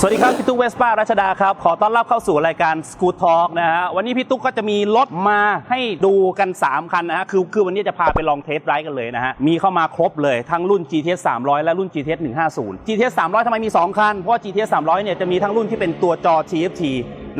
สวัสดีครับ พี่ตุ๊กเวสป้ารัชดาครับ ขอต้อนรับเข้าสู่รายการ Scoot Talk นะฮะวันนี้พี่ตุ๊กก็จะมีรถมาให้ดูกัน 3 คันนะฮะคือคือวันนี้จะพาไปลองเทสไรด์กันเลยนะฮะมีเข้ามาครบเลย ทั้งรุ่น GTS 300 และรุ่น GTS 150 GTS 300ทำไมมี 2 คัน เพราะว่า GTS 300เนี่ยจะมีทั้งรุ่นที่เป็นตัวจอ TFT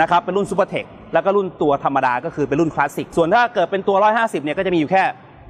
นะครับเป็นรุ่น Supertech แล้วก็รุ่นตัวธรรมดาก็คือเป็นรุ่นคลาสสิก ส่วนถ้าเกิดเป็นตัว 150 เนี่ยก็จะมีอยู่แค่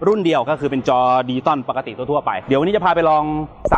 รุ่นเดียวก็คือเป็นจอดิจิตอลปกติทั่วๆไป เดี๋ยววันนี้จะพาไปลอง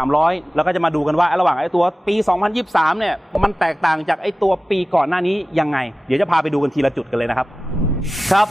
300 แล้วก็จะมาดูกันว่าระหว่างไอ้ตัวปี 2023 เนี่ย มันแตกต่างจากไอ้ตัวปีก่อนหน้านี้ยังไง เดี๋ยวจะพาไปดูกันทีละจุดกันเลยนะครับ ครับ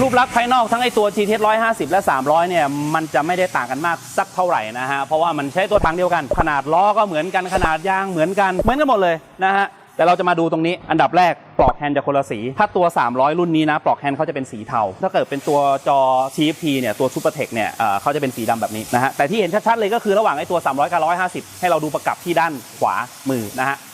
รูปลักษณ์ภายนอกทั้งไอตัว GT 150 และ 300 เนี่ย มันจะไม่ได้ต่างกันมากสักเท่าไหร่นะฮะ เพราะว่ามันใช้ตัวถังเดียวกัน ขนาดล้อก็เหมือนกัน ขนาดยางเหมือนกัน เหมือนกันหมดเลยนะฮะ แต่เราจะมาดูตรงนี้ อันดับแรก ปลอกแฮนด์จะคนละสี ถ้าตัว 300 รุ่นนี้นะ ปลอกแฮนด์เขาจะเป็นสีเทา ถ้าเกิดเป็นตัวจอ TFT เนี่ย ตัว Supertech เนี่ยเขาจะเป็นสีดำแบบนี้นะฮะ แต่ที่เห็นชัดๆเลยก็คือระหว่างไอ้ตัว 300 กับ 150 ให้เราดูประกับที่ด้านขวามือนะฮะ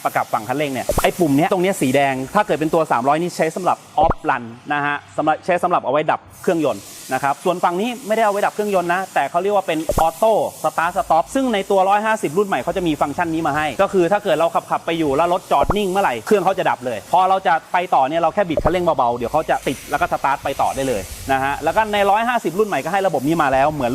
ประกับฝั่งคันเร่งเนี่ย ไอ้ปุ่มเนี้ยตรงเนี้ยสีแดง ถ้าเกิดเป็นตัว 300 นี่ใช้สำหรับออฟรันนะฮะสำหรับใช้สำหรับเอาไว้ดับเครื่องยนต์นะครับ ส่วนฝั่งนี้ไม่ได้เอาไว้ดับเครื่องยนต์นะ แต่เขาเรียกว่าเป็นออโต้สตาร์สต็อปซึ่งในตัว 150 รุ่นใหม่เขาจะมีฟังก์ชันนี้มาให้ ก็คือถ้าเกิดเราขับขับไปอยู่แล้วรถจอดนิ่งเมื่อไหร่เครื่องเขาจะดับเลย พอเราจะไปต่อเนี่ยเราแค่บิดคันเร่งเบาๆ เดี๋ยวเขาจะติดแล้วก็สตาร์ทไปต่อได้เลยนะฮะ แล้วก็ใน 150 รุ่นใหม่ก็ให้ระบบนี้มาแล้วเหมือน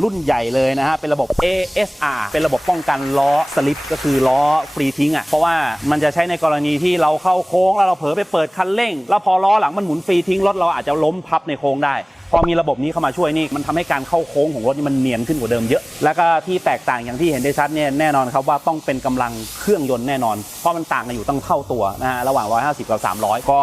รุ่นใหญ่เลยนะฮะ เป็นระบบ ASR เป็นระบบป้องกันล้อสลิปก็คือล้อฟรีทิ้งอะ เพราะว่ามันจะใช้ในกรณีที่เราเข้าโค้งแล้วเราเผลอไปเปิดคันเร่ง แล้วพอล้อหลังมันหมุนฟรีทิ้งรถเราอาจจะล้มพับในโค้งได้ พอมีระบบนี้เข้ามาช่วยนี่มันทำให้การเข้าโค้งของรถนี่มันเนียนขึ้นกว่าเดิมเยอะ แล้วก็ที่แตกต่างอย่างที่เห็นได้ชัดเนี่ยแน่นอนครับว่าต้องเป็นกำลังเครื่องยนต์แน่นอน เพราะมันต่างกันอยู่ตั้งเท่าตัวนะฮะระหว่าง 150 กับ 300 ก็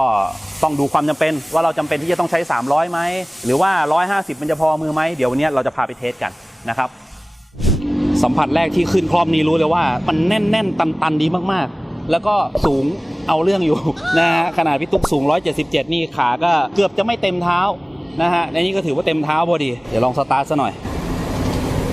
ต้องดูความจำเป็นว่าเราจำเป็นที่จะต้องใช้ 300ไหมหรือว่า 150 มันจะพอมือไหมเดี๋ยววันนี้เราจะพาไปเทสกันนะครับสัมผัสแรกที่ขึ้นครอบนี้รู้เลยว่า มันแน่นแน่นตันตันๆดีมากๆ แล้วก็สูงเอาเรื่องอยู่นะฮะขนาดพี่ตุ๊กสูง 177 นี่ขาก็เกือบจะไม่เต็มเท้า นะฮะในนี้ก็ถือว่าเต็มเท้าพอดี เดี๋ยวลองสตาร์ทซะหน่อย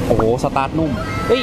โอ้โห สตาร์ทนุ่มเฮ้ย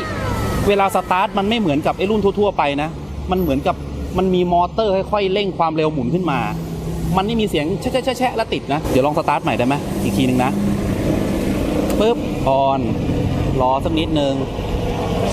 เวลาสตาร์ทมันไม่เหมือนกับไอ้รุ่นทั่ว ๆ ไปนะ มันเหมือนกับมันมีมอเตอร์ค่อยๆเร่งความเร็วหมุนขึ้นมา มันไม่มีเสียงแช่แช่แช่แล้วติดนะ เดี๋ยวลองสตาร์ทใหม่ได้ไหมอีกทีหนึ่งนะปึ๊บออนรอสักนิดนึง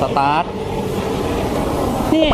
สตาร์ทนี่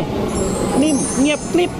นิ่มเงียบกริบ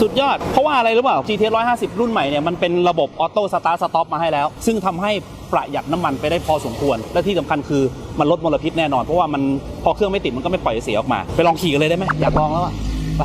สุดยอด เพราะว่าอะไรรู้เปล่า GT 150 รุ่นใหม่เนี่ยมันเป็นระบบออโต้สตาร์ทสต็อปมาให้แล้ว ซึ่งทำให้ประหยัดน้ำมันไปได้พอสมควร และที่สำคัญคือมันลดมลพิษแน่นอน เพราะว่ามันพอเครื่องไม่ติดมันก็ไม่ปล่อยเสียออกมา ไปลองขี่กันเลยได้ไหมอยากลองแล้วอะไป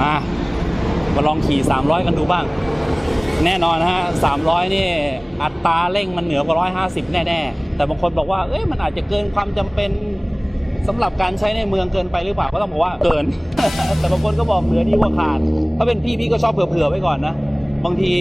อะมาลองขี่ 300 กันดูบ้าง แน่นอนนะฮะ 300 นี่อัตราเร่งมันเหนือกว่า 150 แน่ ๆ แต่บางคนบอกว่า เอ้ย มันอาจจะเกินความจำเป็น สำหรับการใช้ในเมืองเกินไปหรือเปล่าก็ต้องบอกว่าเกิน แต่บางคนก็บอกเหลือดีกว่าขาด ถ้าเป็นพี่พี่ก็ชอบเผื่อๆไว้ก่อนนะบางที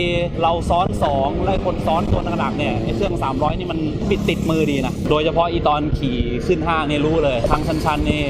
เราซ้อน 2 แล้วคนซ้อนตัวหนักๆเนี่ยไอ้เครื่อง 300 นี่มันปิดติดมือดีนะ โดยเฉพาะอีตอนขี่ขึ้นห้างเนี่ยรู้เลย ทางชันๆ นี่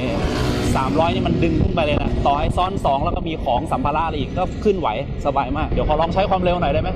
300 นี่มันดึงขึ้นไปเลยนะ ต่อให้ซ้อน 2 แล้วก็มีของสัมภาระอะไรอีกก็ขึ้นไหวสบายมาก เดี๋ยวขอลองใช้ความเร็วหน่อยได้ไหม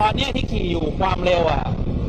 ตอนนี้ที่ขี่อยู่ความเร็วอะ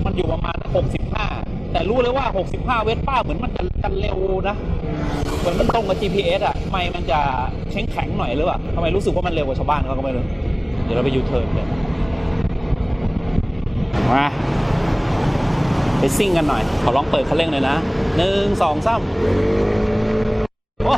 มันอยู่ประมาณ 65 แต่รู้เลยว่า 65 เวสป้าเหมือนมันจะเร็วนะเหมือนมันตรงกับ GPS อะทำไมมันจะแข็งแข็งๆหน่อยหรือเปล่าทำไมรู้สึกว่ามันเร็วกว่าชาวบ้านเขาก็ไม่รู้เดี๋ยวเราไปยูเทิร์นเลยมาไปซิ่งกันหน่อย ขอลองเปิดคันเร่งเลยนะหนึ่งสองสามโอ้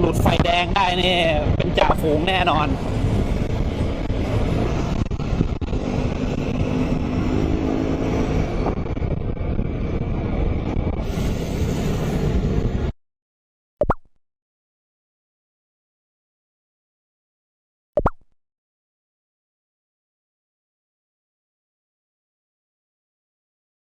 หลุดไฟแดงได้เนี่เป็นจ่าฝูงแน่นอน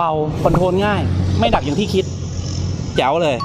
เบาคอนโทรลง่าย ไม่ดักอย่างที่คิด แจ๋วเลย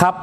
ครับ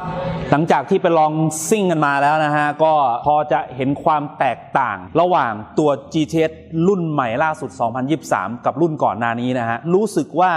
หลังจากที่ไปลองซิ่งกันมาแล้วนะฮะ ก็พอจะเห็นความแตกต่างระหว่างตัว GTS รุ่นใหม่ล่าสุด 2023 กับรุ่นก่อนหน้านี้นะฮะ รู้สึกว่า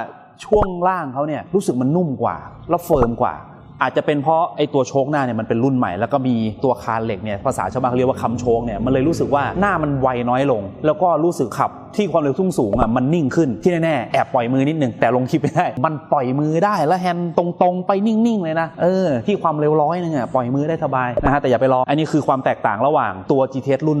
ช่วงล่างเขาเนี่ยรู้สึกมันนุ่มกว่า แล้วเฟิร์มกว่า อาจจะเป็นเพราะไอ้ตัวโชคหน้าเนี่ยมันเป็นรุ่นใหม่ แล้วก็มีตัวคานเหล็กเนี่ยภาษาชาวบ้านเขาเรียกว่าคำโชคเนี่ยมันเลยรู้สึกว่าหน้ามันไวน้อยลง แล้วก็รู้สึกขับ ที่ความเร็วสูงสูงๆอะมันนิ่งขึ้นที่แน่ๆแอบปล่อยมือนิดนึงแต่ลงคลิปไม่ได้ มันปล่อยมือได้แล้วแฮนด์ตรงๆ ไปนิ่งๆเลยนะเออที่ความเร็วร้อยนึงอะปล่อยมือได้สบายนะฮะแต่อย่าไปรออันนี้คือความแตกต่างระหว่างตัว GTS รุ่น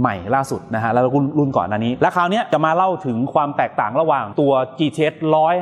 ใหม่ล่าสุดนะฮะแล้วรุ่นรุ่นก่อนอันนี้ และคราวเนี้ยจะมาเล่าถึงความแตกต่างระหว่างตัว GTS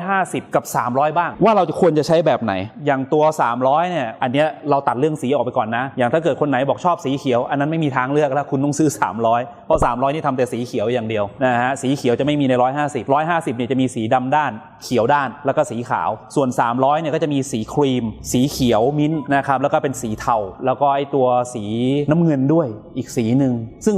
150 กับ 300 บ้าง ว่าเราจะควรจะใช้แบบไหน อย่างตัว 300 เนี่ยอันเนี้ยเราตัดเรื่องสีออกไปก่อนนะ อย่างถ้าเกิดคนไหนบอกชอบสีเขียว อันนั้นไม่มีทางเลือกแล้วคุณต้องซื้อ 300 เพราะ 300 นี่ทำแต่สีเขียวอย่างเดียวนะฮะสีเขียวจะไม่มีใน 150 150เนี่ยจะมีสีดำด้าน เขียวด้านแล้วก็สีขาว ส่วน 300เนี่ยก็จะมีสีครีม สีเขียวมิ้นนะครับแล้วก็เป็นสีเทา แล้วก็ไอตัวสีน้ำเงินด้วยอีกสีหนึ่งซึ่ง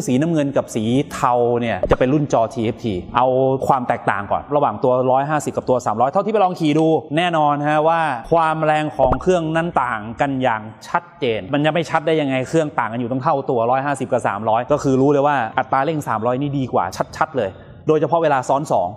สีน้ำเงินกับสีเทาเนี่ยจะเป็นรุ่นจอ TFT เอาความแตกต่างก่อน ระหว่างตัว 150 กับตัว 300 เท่าที่ไปลองขี่ดูแน่นอนฮะว่าความแรงของเครื่องนั้นต่างกันอย่างชัดเจน มันจะไม่ชัดได้ยังไงเครื่องต่างกันอยู่ต้องเท่าตัว 150 กับ 300 ก็คือรู้เลยว่าอัตราเร่ง 300 นี่ดีกว่าชัดๆเลย โดยเฉพาะเวลาซ้อนสอง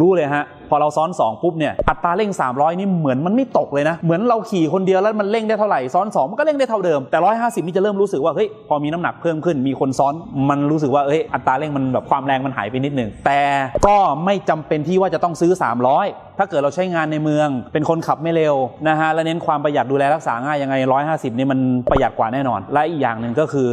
รู้เลยฮะพอเราซ้อน 2 ปุ๊บเนี่ยอัตราเร่ง 300 นี่เหมือนมันไม่ตกเลยนะ เหมือนเราขี่คนเดียวแล้วมันเร่งได้เท่าไหร่ซ้อน 2 มันก็เร่งได้เท่าเดิมแต่ 150 นี่จะเริ่มรู้สึกว่าเฮ้ยพอมีน้ำหนักเพิ่มขึ้นมีคนซ้อนมันรู้สึกว่าเฮ้ยอัตราเร่งมันแบบความแรงมันหายไปนิดหนึ่งแต่ก็ไม่จำเป็นที่ว่าจะต้องซื้อ 300 ถ้าเกิดเราใช้งานในเมือง เป็นคนขับไม่เร็วนะฮะและเน้นความประหยัดดูแลรักษาง่ายยังไง 150 นี่มันประหยัดกว่าแน่นอน และอีกอย่างหนึ่งก็คือ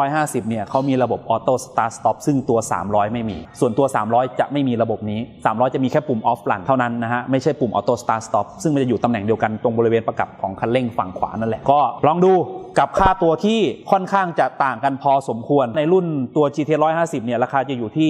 150 เนี่ยเขามีระบบออโต้สตาร์ทสต็อปซึ่งตัว 300 ไม่มี ส่วนตัว 300 จะไม่มีระบบนี้ 300 จะมีแค่ปุ่มออฟลันเท่านั้นนะฮะไม่ใช่ปุ่มออโต้สตาร์ทสต็อปซึ่งมันจะอยู่ตำแหน่งเดียวกันตรงบริเวณประกับของคันเร่งฝั่งขวานั่นแหละ ก็ลองดูกับค่าตัวที่ค่อนข้างจะต่างกันพอสมควรในรุ่นตัว GT 150เนี่ยราคาจะอยู่ที่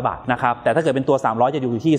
165,900 บาทนะครับแต่ถ้าเกิดเป็นตัว 300 จะอยู่ที่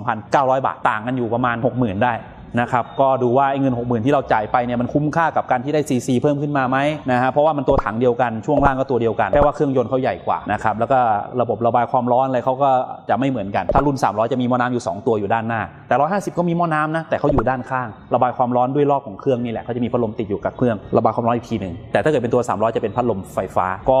222,900 บาท ต่างกันอยู่ประมาณ 60,000 ได้ นะครับก็ดูว่าไอ้เงิน 60,000 ที่เราจ่ายไปเนี่ยมันคุ้มค่ากับการที่ได้ CC เพิ่มขึ้นมาไหมนะฮะเพราะว่ามันตัวถังเดียวกันช่วงล่างก็ตัวเดียวกันแค่ว่าเครื่องยนต์เขาใหญ่กว่านะครับแล้วก็ระบบระบายความร้อนอะไรเขาก็จะไม่เหมือนกัน ถ้ารุ่น 300 จะมีหม้อน้ำอยู่ 2 ตัวอยู่ด้านหน้า แต่ 150 ก็มีหม้อน้ำนะแต่เขาอยู่ด้านข้าง ระบายความร้อนด้วยรอบของเครื่องนี่แหละเขาจะมีพัดลมติดอยู่กับเครื่องระบายความร้อนอีกทีหนึ่งแต่ถ้าเกิดเป็นตัว 300 จะเป็นพัดลมไฟฟ้า ก็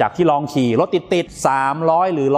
จากที่ลองขี่รถติดติด300 หรือ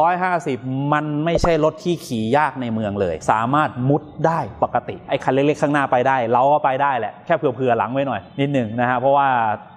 150 มันไม่ใช่รถที่ขี่ยากในเมืองเลย สามารถมุดได้ปกติไอ้คันเล็กๆข้างหน้าไปได้ เราก็ไปได้แหละแค่เผื่อๆหลังไว้หน่อยนิดหนึ่งนะฮะเพราะว่า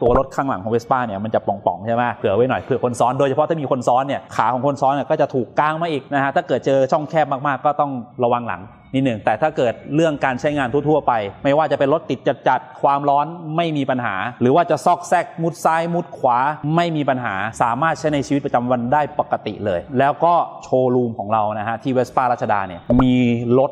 ตัวรถข้างหลังของเวสป้าเนี่ยมันจะป่องๆใช่ไหมเผื่อไว้หน่อยเผื่อคนซ้อนโดยเฉพาะถ้ามีคนซ้อนเนี่ยขาของคนซ้อนเนี่ยก็จะถูกกางมาอีกนะฮะถ้าเกิดเจอช่องแคบมากๆ ก็ต้องระวังหลังนิดหนึ่งแต่ถ้าเกิดเรื่องการใช้งานทั่วๆไป ไม่ว่าจะเป็นรถติดจัดๆความร้อนไม่มีปัญหา หรือว่าจะซอกแซกมุดซ้ายมุดขวาไม่มีปัญหา สามารถใช้ในชีวิตประจำวันได้ปกติเลย แล้วก็โชว์รูมของเรานะฮะที่เวสป้ารัชดาเนี่ยมีรถ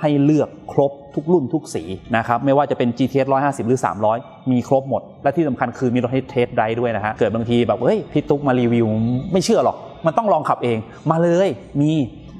ให้เลือกครบทุกรุ่นทุกสีนะครับไม่ว่าจะเป็น GTS 150 หรือ 300 มีครบหมด และที่สำคัญคือมีรถให้เทสได้ด้วยนะฮะเกิดบางทีแบบเฮ้ยพี่ตุ๊กมารีวิวไม่เชื่อหรอก มันต้องลองขับเองมาเลยมี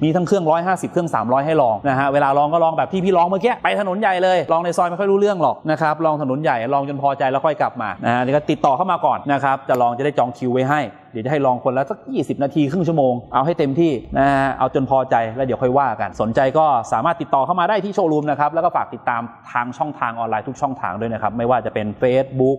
มีทั้งเครื่อง 150 เครื่อง 300 ให้ลองนะฮะเวลาลองก็ลองแบบที่พี่ลองเมื่อกี้ไปถนนใหญ่เลยลองในซอยไม่ค่อยรู้เรื่องหรอกนะครับลองถนนใหญ่ลองจนพอใจแล้วค่อยกลับมานะฮะก็ติดต่อเข้ามาก่อนนะครับจะลองจะได้จองคิวไว้ให้เดี๋ยวจะให้ลองคนละสัก 20 นาทีครึ่งชั่วโมง เอาให้เต็มที่นะฮะเอาจนพอใจแล้วเดี๋ยวค่อยว่ากัน สนใจก็สามารถติดต่อเข้ามาได้ที่โชว์รูมนะครับ แล้วก็ฝากติดตามทางช่องทางออนไลน์ทุกช่องทางด้วยนะครับ ไม่ว่าจะเป็น Facebook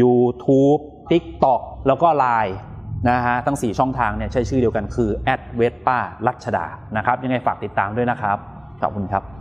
YouTube TikTok แล้วก็ Line นะฮะทั้ง 4 ช่องทางเนี่ยใช้ชื่อเดียวกันคือ a d v e s p a รัชดานะครับยังไงฝากติดตามด้วยนะครับ ขอบคุณครับ